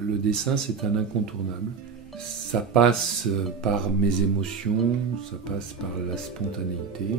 le dessin, c'est un incontournable. Ça passe par mes émotions, ça passe par la spontanéité.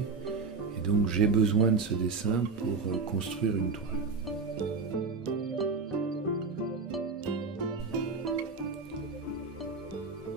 Et donc j'ai besoin de ce dessin pour construire une toile.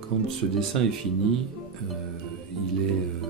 Quand ce dessin est fini, euh, il est euh,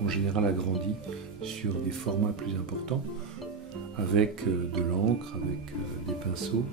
en général agrandi sur des formats plus importants, avec euh, de l'encre, avec des pinceaux,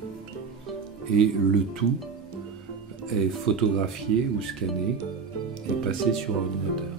et le tout est photographié ou scanné et passé sur ordinateur.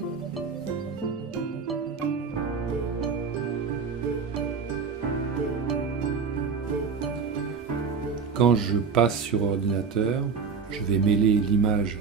Quand je passe sur ordinateur, je vais mêler l'image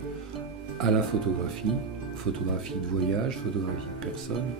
à la photographie, photographie de voyage, photographie de personnes,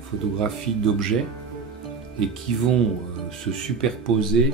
photographie d'objets, et qui vont euh, se superposer,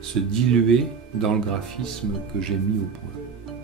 se diluer dans le graphisme que j'ai mis au point.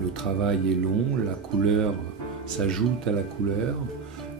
Le travail est long, la couleur s'ajoute à la couleur,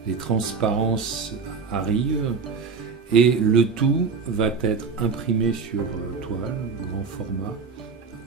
les transparences arrivent, et le tout va être imprimé sur euh, toile, grand format,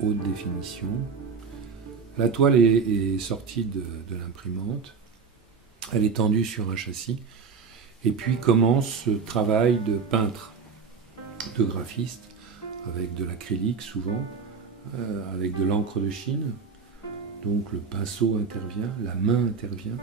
haute définition, la toile est, sortie de, l'imprimante, elle est tendue sur un châssis, et puis commence ce travail de peintre, de graphiste, avec de l'acrylique souvent, euh, avec de l'encre de Chine. Donc le pinceau intervient, la main intervient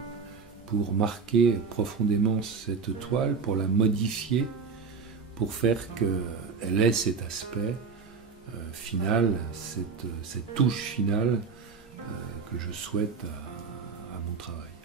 pour marquer profondément cette toile, pour la modifier, pour faire qu'elle ait cet aspect euh, final, cette touche finale euh, que je souhaite à, mon travail.